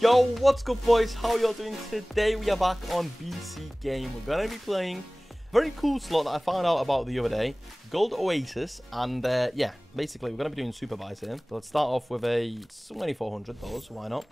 Yo, what's good boys? How y'all doing? Today we are back on BC Game. We're to be playing a very cool slot that I found out about the other day. Gold Oasis. And uh, yeah, basically we're to be doing supervisor let's start off with a $2,400. Why not?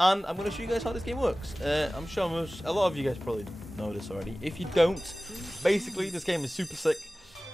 And I'm to show you guys how this game works. Uh, I'm sure most, a lot of you guys probably know this already. If you don't, basically this game is super sick.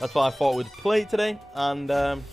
That's why I thought we'd play today. And um,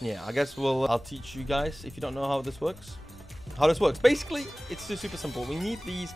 yeah, I guess we'll I'll teach you guys if you don't know how this works how this works. Basically, it's super simple. We need these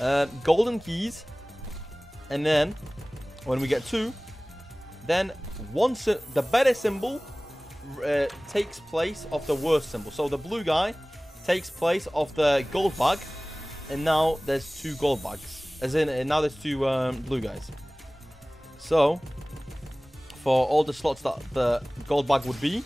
uh, golden keys, and then when we get two, then once the better symbol uh, takes place of the worst symbol. So the blue guy takes place of the gold bug. and now there's two gold bugs. As in, and now there's two um, blue guys. So, for all the slots that the gold bug would be,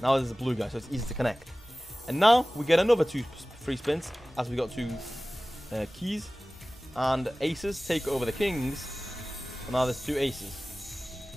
now there's a blue guy, so it's easy to connect. And now we get another two free spins as we got two uh, keys. And aces take over the kings. So now there's two aces.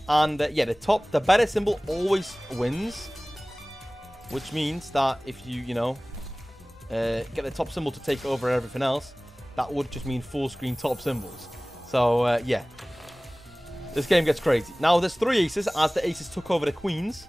And uh, yeah, the top, the better symbol always wins. Which means that if you, you know, uh, get the top symbol to take over everything else, that would just mean full screen top symbols. So uh, yeah, this game gets crazy. Now there's three aces as the aces took over the queens.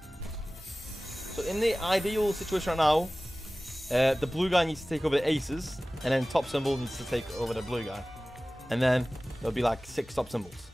So in the ideal situation right now, uh, the blue guy needs to take over the aces, and then top symbol needs to take over the blue guy. And then there'll be like six top symbols.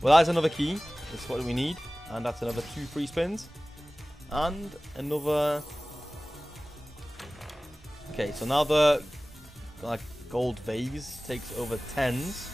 Well, that's another key. That's what we need. And that's another two free spins. And another... Okay, so now the like gold vase takes over tens.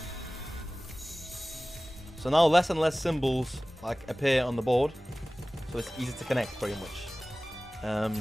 So now less and less symbols like appear on the board. So it's easy to connect pretty much. Um,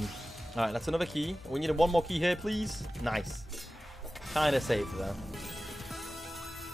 Alright, that's another key. We need one more key here, please. Nice. Kind of safe there.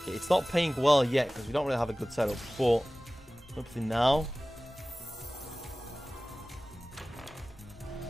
Okay, it's not paying well yet because we don't really have a good setup, but hopefully now.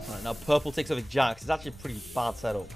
Alright, now purple takes over jacks. It's actually a pretty bad setup.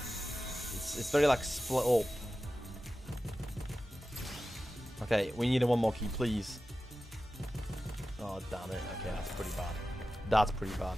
It's, it's very like split up. Okay, we need one more key, please. Oh, damn it. Okay, that's pretty bad. That's pretty bad.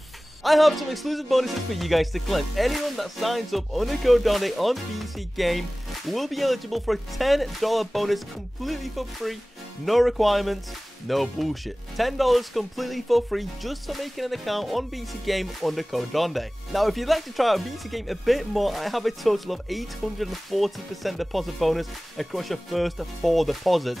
I have some exclusive bonuses for you guys to claim. Anyone that signs up under code DONDE on BC Game will be eligible for a $10 bonus completely for free. No requirements, no bullshit. $10 completely for free just for making an account on BC Game under code DONDE. Now, if you'd like to try out BC Game a bit more, I have a total of 840% deposit bonus across your first four deposits,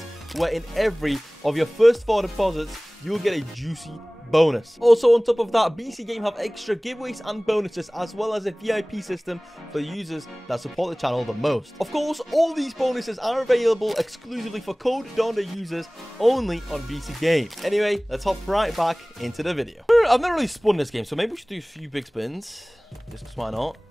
where in every of your first four deposits, you'll get a juicy bonus. Also, on top of that, BC Game have extra giveaways and bonuses, as well as a VIP system for users that support the channel the most. Of course, all these bonuses are available exclusively for Code Donde users only on BC Game. Anyway, let's hop right back into the video. I've never really spun this game, so maybe we should do a few big spins. Just because why not?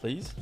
Please.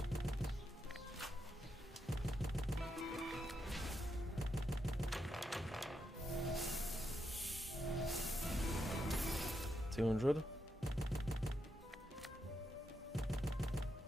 200.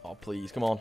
Oh, please, come on.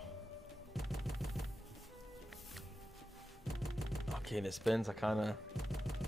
Okay, and it spins are kind of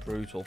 brutal.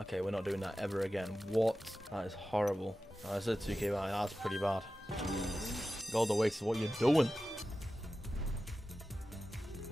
Okay, we're not doing that ever again. What? That is horrible. That's a 2k buy. That's pretty bad. Jeez. Gold Oasis, what you're doing?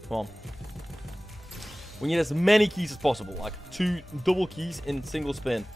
Come on. We need as many keys as possible. Like two double keys in single spin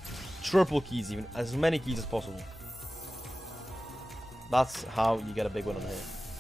triple keys even, as many keys as possible. That's how you get a big one on here.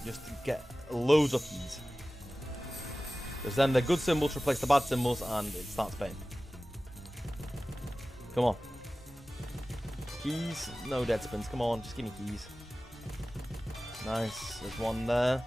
Just get loads of keys. Because then the good symbols replace the bad symbols and it starts paying. Come on. Keys, no dead spins. Come on, just give me keys. Nice, there's one there.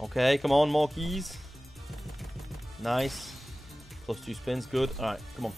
Okay, come on, more keys. Nice. Plus two spins, good. Alright, come on.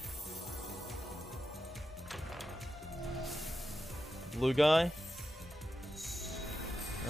Blue guy.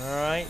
Alright.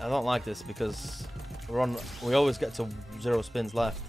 I don't like this because we're on. We always get to zero spins left.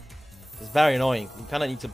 It's very annoying. We kind of need to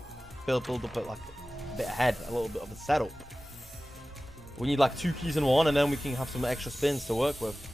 build build up it like a bit ahead, a little bit of a setup. We need like two keys in one, and then we can have some extra spins to work with.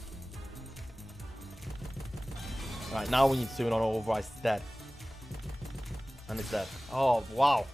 Right, now we need to auto override dead. And it's dead. Oh, wow.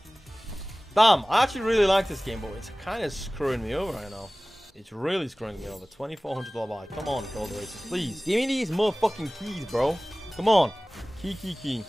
Damn, I actually really like this game, but it's kind of screwing me over right now. It's really screwing me over. $2,400 buy. Come on, Gold Oasis, please. Give me these motherfucking keys, bro. Come on. Key, key, key.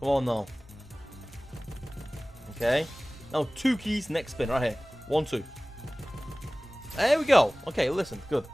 Come on now. Okay. Now, two keys, next spin, right here. One, two. There we go. Okay, listen, good.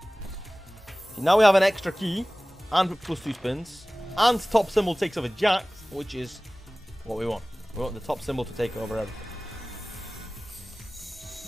Now we have an extra key, and plus two spins. And top symbol takes over jacks, which is what we want. We want the top symbol to take over everything.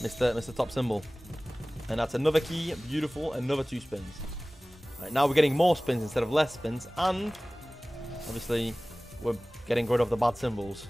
Mr. Mr. Top Symbol. And that's another key. Beautiful. Another two spins. Right, now we're getting more spins instead of less spins. And, obviously, we're getting rid of the bad symbols.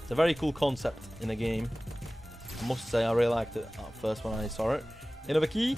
It's a very cool concept in a game. I must say, I really liked it at first when I saw it. Another key.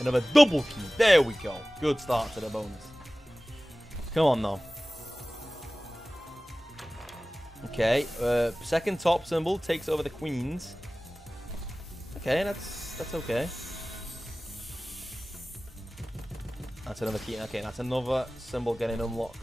Another double key. There we go. Good start to the bonus. Come on now. Okay, uh, second top symbol takes over the queens. Okay, that's that's okay. That's another key. Okay, that's another symbol getting unlocked.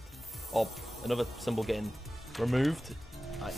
Or another symbol getting removed.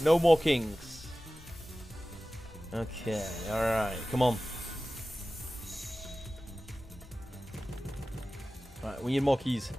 No more kings. Okay, alright, come on. Alright, we need more keys.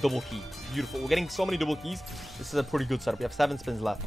Double key. Beautiful. We're getting so many double keys. This is a pretty good setup. We have seven spins left.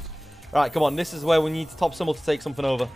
All right, come on. This is where we need top symbol to take something over.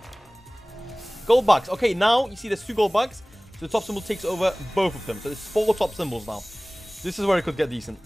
Gold bags. Okay, now you see there's two gold bags. So the top symbol takes over both of them. So there's four top symbols now. This is where it could get decent.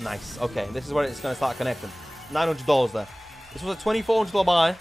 Nice. Okay, this is where it's going to start connecting. $900 there. This was a $2,400 buy.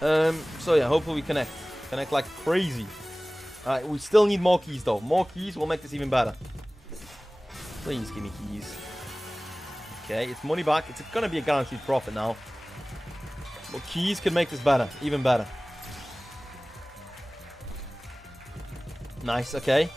Um, so yeah, hopefully we connect. Connect like crazy. Alright, we still need more keys though. More keys will make this even better. Please give me keys. Okay, it's money back. It's going to be a guaranteed profit now. But keys can make this better. Even better. Nice, okay.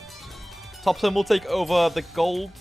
Top will take over the gold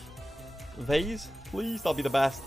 vase. Please, that'll be the best.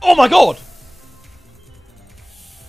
Oh my god!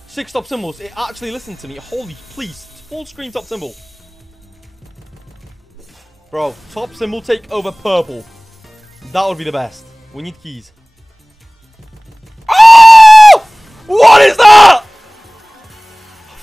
Six top symbols. It actually listened to me. Holy, please. Full screen top symbol. Bro, top symbol take over purple. That would be the best. We need keys. Oh! What is that?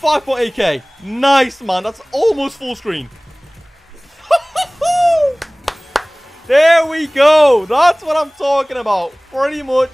5.8k. Nice, man. That's almost full screen. there we go. That's what I'm talking about. Pretty much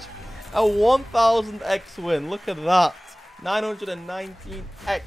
a 1000x win. Look at that. 919x.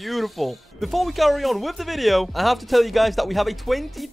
Beautiful. Before we carry on with the video, I have to tell you guys that we have a $20,000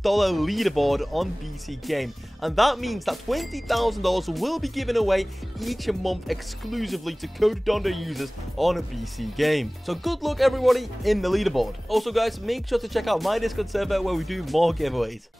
leaderboard on BC Game. And that means that $20,000 will be given away each month exclusively to Code Donde users on a BC Game. So good luck everybody in the leaderboard. Also guys, make sure to check out my Discord server where we do more giveaways.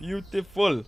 Beautiful.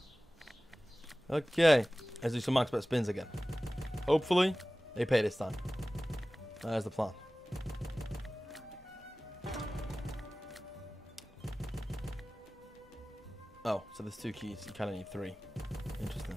Okay, let's do some max bet spins again. Hopefully, they pay this time. That's the plan. Oh, so there's two keys. You kind of need three. Interesting.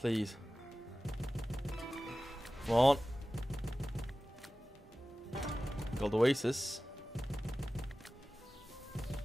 Please. Come on. Gold Oasis.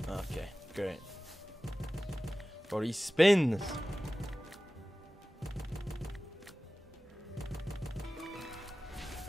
Okay, great. Body spins.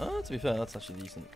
Oh, to be fair, that's actually decent.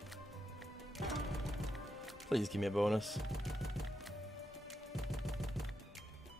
Please give me a bonus.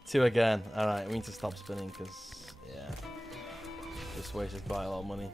Two again. Alright, we need to stop spinning because, yeah. This wasted quite a lot of money.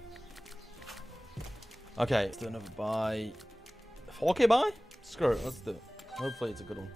Okay, let's do another buy. 4k buy? Screw it, let's do it. Hopefully it's a good one.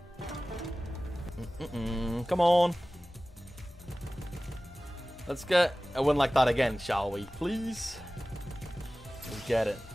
-mm -mm. Come on. Let's get a win like that again, shall we? Please? Let's get it.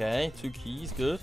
Okay, two keys, good.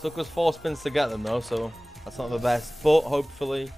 Took us four spins to get them though, so that's not the best. But hopefully,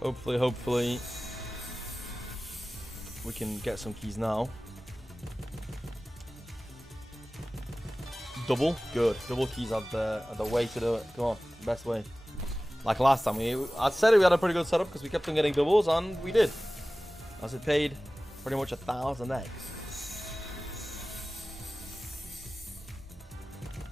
hopefully, hopefully, we can get some keys now. Double, good. Double keys are the, are the way to do it. Come on, best way. Like last time, we I said we had a pretty good setup because we kept on getting doubles, and we did. As it paid pretty much a thousand X.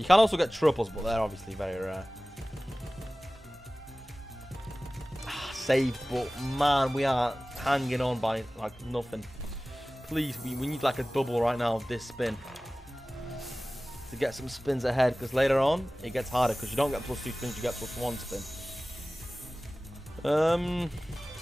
You can also get triples, but they're obviously very rare. Ah, saved, but man, we are hanging on by like nothing. Please, we, we need like a double right now of this spin. To get some spins ahead, because later on, it gets harder, because you don't get plus two spins, you get plus one spin. Um,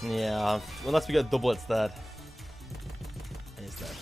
yeah, unless we get double, it's dead. It's dead.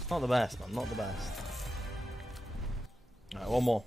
It's not the best, man, not the best. Alright, one more.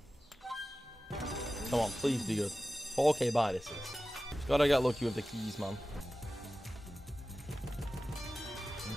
Come on, please be good. 4k buy this is. God, I get lucky with the keys, man.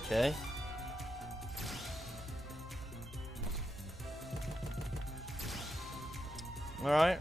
Okay. Alright.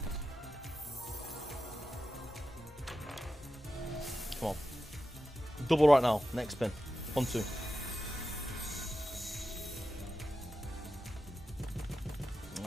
Come on. Double right now. Next spin. One, two.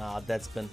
Ah, dead spin.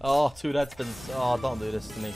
Oh, two dead spins. Oh, don't do this to me.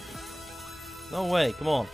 No way, come on.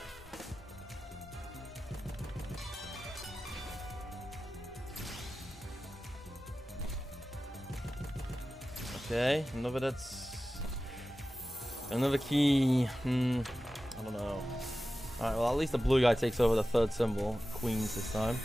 Okay, another that's... Another key. Hmm, I don't know. Alright, well at least the blue guy takes over the third symbol. Queens this time.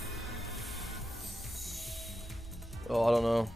Oh, I don't know.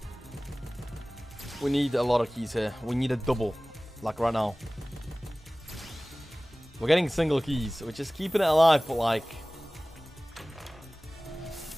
We need a lot of keys here. We need a double. Like right now. We're getting single keys, which is keeping it alive, but like...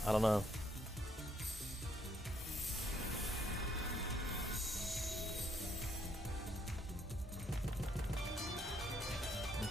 I don't know.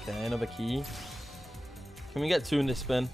Okay, another key. Can we get two in this spin?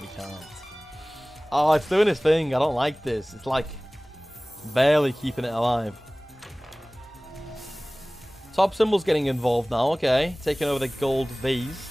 We can't. Oh, it's doing its thing. I don't like this. It's like barely keeping it alive. Top symbol's getting involved now. Okay, taking over the gold V's.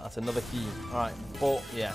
That's another key. Alright, but yeah.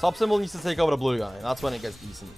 Top symbol needs to take over the blue guy. That's when it gets decent.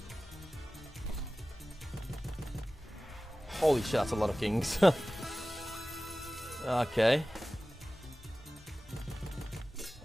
Holy shit, that's a lot of kings. okay.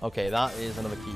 Okay, that is another key.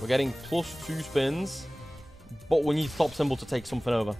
We're getting plus two spins, but we need top symbol to take something over.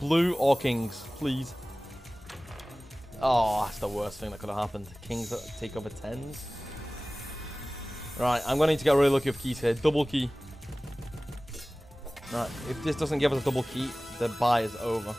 Blue or kings, please. Oh, that's the worst thing that could have happened. Kings that take over tens. Right, I'm going to need to get really lucky with keys here. Double key. Right, if this doesn't give us a double key, the buy is over.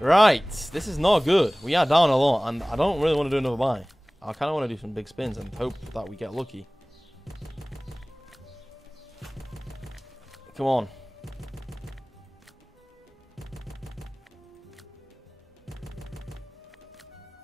Right, this is not good. We are down a lot, and I don't really want to do another buy. I kind of want to do some big spins and hope that we get lucky. Come on.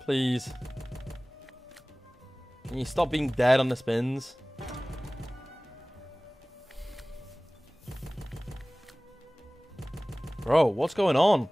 Please. Can you stop being dead on the spins? Bro, what's going on?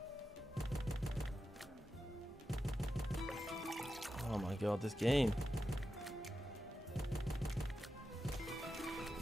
God, this game.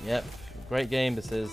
Yep, great game this is.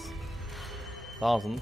Thousand.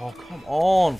Oh, come on.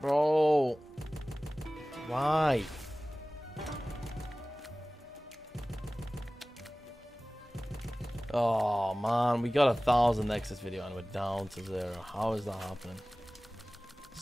Bro. Why? Oh man, we got a thousand next this video and we're down to zero. How is that happening?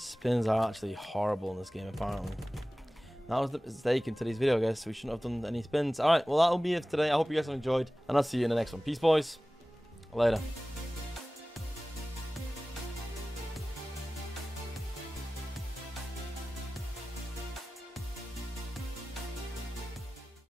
Spins are actually horrible in this game, apparently. That was the mistake in today's video, I guess. We shouldn't have done any spins. Alright, well, that'll be it for today. I hope you guys have enjoyed. And I'll see you in the next one. Peace, boys. Later.